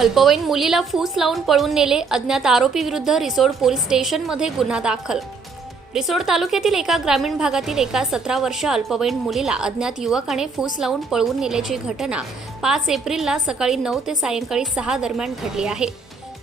अल्पवयीन मुलीला फूस लावून पळून नेले अज्ञात आरोपी विरुद्ध रिसोड पोलीस स्टेशनमध्ये गुन्हा दाखल. रिसोड तालुक्यातील एका ग्रामीण भागातील एका सतरा वर्ष अल्पवयीन मुलीला अज्ञात युवकाने फूस लावून पळवून नेल्याची घटना पाच एप्रिलला सकाळी नऊ ते सायंकाळी सहा दरम्यान घडली आहे.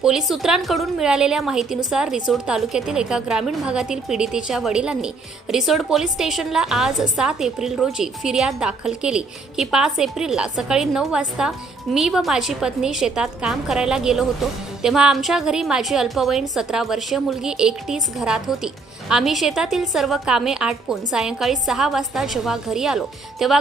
पोलीस सूत्रांकडून मिळालेल्या माहितीनुसार रिसोड तालुक्यातील एका ग्रामीण भागातील पीडितेच्या वडिलांनी रिसोड पोलीस स्टेशनला आज सात एप्रिल रोजी फिर्याद दाखल केली की पाच एप्रिलला सकाळी नऊ वाजता मी व माझी पत्नी शेतात काम करायला गेलो होतो. तेव्हा आमच्या घरी माझी अल्पवयीन सतरा वर्षीय मुलगी एकटीच घरात होती. आम्ही शेतातील सर्व कामे आटपून सायंकाळी सहा वाजता जेव्हा घरी आलो तेव्हा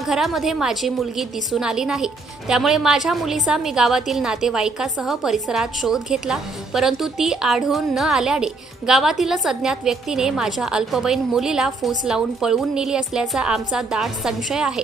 घरामध्ये माझी मुलगी दिसून आली नाही. त्यामुळे माझ्या मुलीचा मी गावातील नातेवाईकासह परिसरात शोध घेतला. घेतला परंतु ती आढळून न आल्याने गावातीलच अज्ञात व्यक्तीने माझ्या अल्पवयीन मुलीला फूस लावून पळवून नेली असल्याचा आमचा दाट संशय आहे.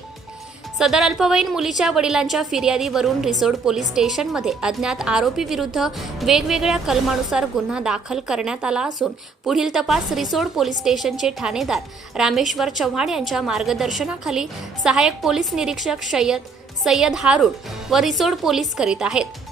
सदर अल्पवयीन मुलीच्या वडिलांच्या फिर्यादीवरून रिसोड पोलीस स्टेशनमध्ये अज्ञात आरोपी विरुद्ध वेगवेगळ्या कलमानुसार गुन्हा दाखल करण्यात आला असून पुढील तपास रिसोड पोलीस स्टेशनचे ठाणेदार रामेश्वर चव्हाण यांच्या मार्गदर्शनाखाली सहाय्यक पोलीस निरीक्षक सय्यद सय्यद हारुण व रिसोड पोलीस करीत आहेत.